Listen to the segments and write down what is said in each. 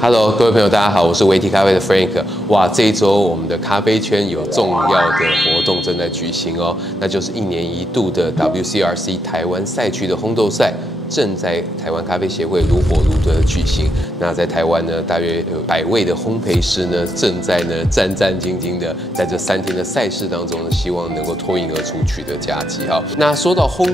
Hello，各位朋友，大家好，我是维提咖啡的 Frank。哇，这一周我们的咖啡圈有重要的活动正在举行哦，那就是一年一度的 WCRC 台湾赛区的烘豆赛。正在台湾咖啡协会如火如荼的举行。那在台湾呢，大约有百位的烘焙师呢，正在呢战战兢兢的在这三天的赛事当中呢，希望能够脱颖而出，取得佳绩哈。那说到烘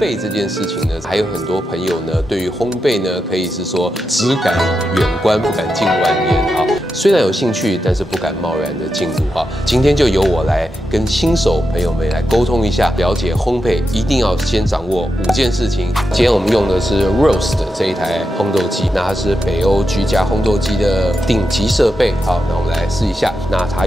焙这件事情呢，还有很多朋友呢，对于烘焙呢，可以是说只敢远观，不敢近万年哈。虽然有兴趣，但是不敢贸然的进入哈。今天就由我来跟新手朋友们来沟通一下，了解烘焙一定要先掌握五件事情。今天我们用的是是 Roast 这一台烘豆机，那它是北欧居家烘豆机的顶级设备。好，那我们来试一下。那它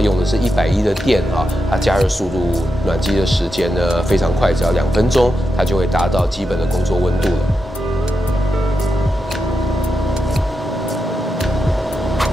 用的是一百一的电啊，它加热速度、暖机的时间呢非常快，只要两分钟，它就会达到基本的工作温度了。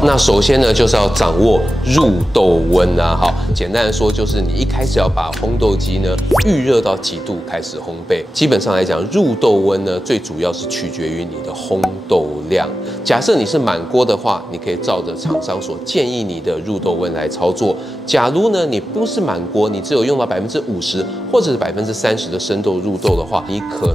那首先呢，就是要掌握入豆温啊，好，简单的说，就是你一开始要把烘豆机呢预热到几度开始烘焙。基本上来讲，入豆温呢，最主要是取决于你的烘豆量。假设你是满锅的话，你可以照着厂商所建议你的入豆温来操作。假如呢，你不是满锅，你只有用到百分之五十或者是百分之三十的生豆入豆的话，你可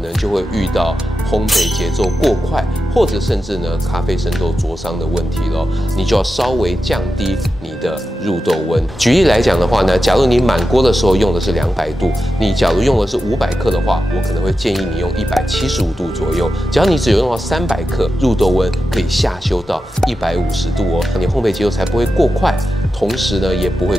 能就会遇到烘焙节奏过快，或者甚至呢咖啡生豆灼伤的问题喽。你就要稍微降低你的入豆温。举例来讲的话呢，假如你满锅的时候用的是两百度，你假如用的是五百克的话，我可能会建议你用一百七十五度左右。只要你只有用到三百克，入豆温可以下修到一百五十度哦，你烘焙节奏才不会过快，同时呢也不会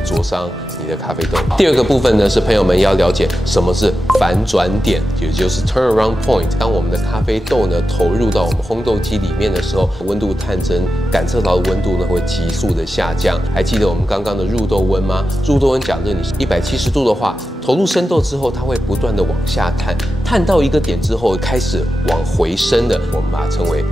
灼伤你的咖啡豆。第二个部分呢是朋友们要了解什么是反转点，也就是 turnaround point。当我们的咖咖啡豆呢投入到我们烘豆机里面的时候，温度探针感测到的温度。呢会急速的下降，还记得我们刚刚的入豆温吗？入豆温假设你是一百七十度的话，投入生豆之后，它会不断的往下探，探到一个点之后开始往回升的，我们把它称为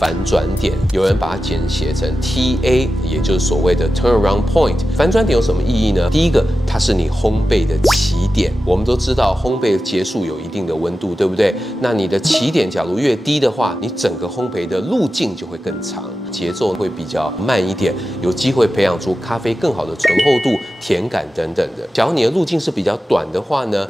反转点。有人把它简写成 TA，也就是所谓的 turnaround point。反转点有什么意义呢？第一个，它是你烘焙的起点。我们都知道烘焙结束有一定的温度，对不对？那你的起点假如越低的话，你整个烘焙的路径就会更长，节奏会比较慢。一点有机会培养出咖啡更好的醇厚度、甜感等等的。假如你的路径是比较短的话呢，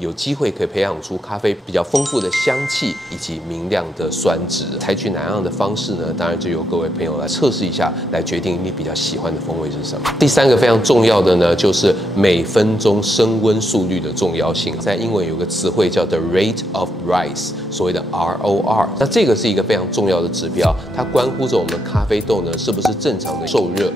有机会可以培养出咖啡比较丰富的香气以及明亮的酸质。采取哪样的方式呢？当然就由各位朋友来测试一下，来决定你比较喜欢的风味是什么。第三个非常重要的呢，就是每分钟升温速率的重要性。在英文有个词汇叫 the rate of rise，所谓的 ROR。那这个是一个非常重要的指标，它关乎着我们咖啡豆呢是不是正常的。受热，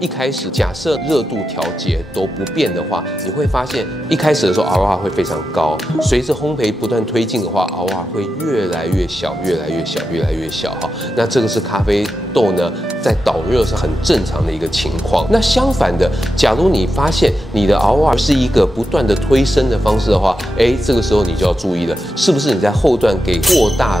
一开始假设热度调节都不变的话，你会发现一开始的时候 ROR 会非常高，随着烘焙不断推进的话，ROR 会越来越小，越来越小，越来越小哈。那这个是咖啡豆呢在导热是很正常的一个情况。那相反的，假如你发现你的 ROR 是一个不断的推升的方式的话，哎，这个时候你就要注意了，是不是你在后段给过大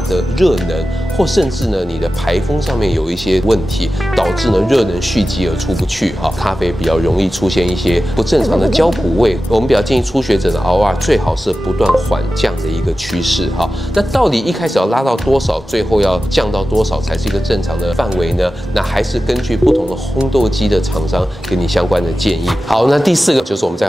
的热能，或甚至呢你的排风上面有一些问题，导致呢热能蓄积而出去哈，咖啡比较容易出现一些不正常的焦苦味。我们比较建议初学者的 ROR 最好是不断缓降的一个趋势哈。那到底一开始要拉到多少，最后要降到多少才是一个正常的范围呢？那还是根据不同的烘豆机的厂商给你相关的建议。好，那第四个就是我们在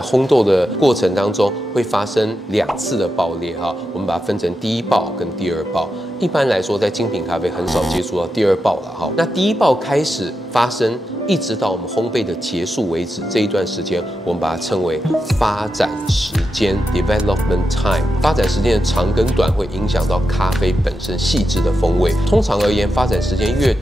烘豆的过程当中会发生两次的爆裂哈，我们把它分成第一爆跟第二爆。一般来说，在精品咖啡很少接触到第二爆了哈。那第一爆开始发生。一直到我们烘焙的结束为止，这一段时间我们把它称为发展时间 （development time）。发展时间的长跟短会影响到咖啡本身细致的风味。通常而言，发展时间越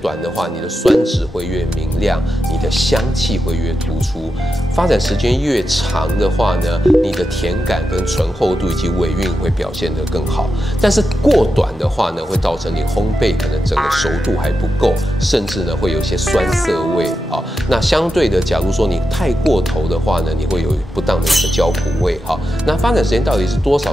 短的话，你的酸质会越明亮，你的香气会越突出；发展时间越长的话呢，你的甜感跟醇厚度以及尾韵会表现得更好。但是过短的话呢，会造成你烘焙可能整个熟度还不够，甚至呢会有一些酸涩味。好，那相对的，假如说你太过头的话呢，你会有不当的一个焦苦味。好，那发展时间到底是多少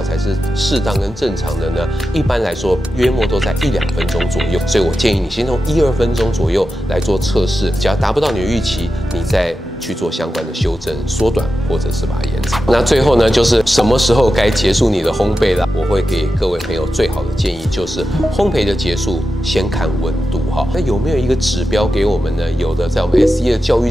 才是适当跟正常的呢？一般来说，约莫都在一两分钟左右。所以我建议你先从一二分钟左右来做测试，只要达不到你的预期，你再去做相关的修正、缩短或者是把它延长。那最后呢，就是什么时候该结束你的烘焙了？我会给各位朋友最好的建议就是，烘焙的结束先看温度。哈。那有没有一个指标给我们呢？有的，在我们 S E 的教育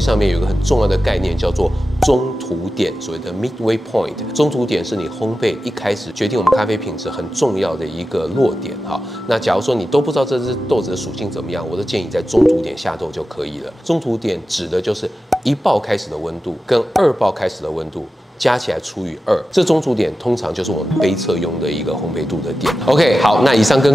上面有一个很重要的概念，叫做中途点，所谓的 midway point。中途点是你烘焙一开始决定我们咖啡品质很重要的一个落点哈。那假如说你都不知道这支豆子的属性怎么样，我都建议在中途点下豆就可以了。中途点指的就是一爆开始的温度跟二爆开始的温度。加起来除以二，这中途点通常就是我们杯测用的一个烘焙度的点。OK，好，那以上跟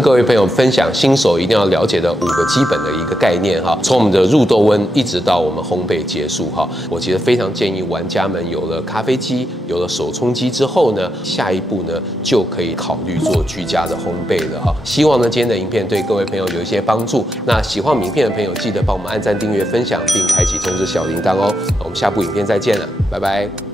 各位朋友分享新手一定要了解的五个基本的一个概念哈，从我们的入豆温一直到我们烘焙结束哈，我其实非常建议玩家们有了咖啡机、有了手冲机之后呢，下一步呢就可以考虑做居家的烘焙了哈。希望呢今天的影片对各位朋友有一些帮助。那喜欢影片的朋友记得帮我们按赞、订阅、分享，并开启通知小铃铛哦。我们下部影片再见了，拜拜。